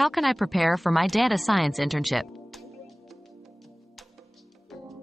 How can I prepare for my data science internship?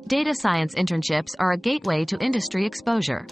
Data science internships are a gateway to industry exposure.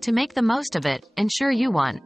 To make the most of it, ensure you 1.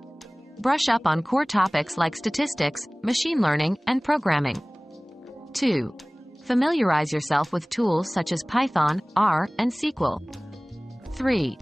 Brush up on core topics like statistics, machine learning, and programming. 2. Familiarize yourself with tools such as Python, R, and SQL. 3.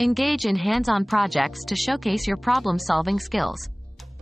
Engage in hands-on projects to showcase your problem-solving skills.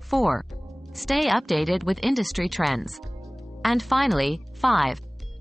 4. Stay updated with industry trends. And finally, 5.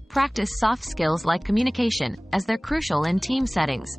Practice soft skills like communication, as they're crucial in team settings.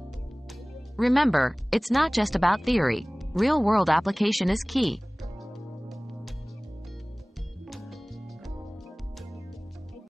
Remember, it's not just about theory. Real-world application is key.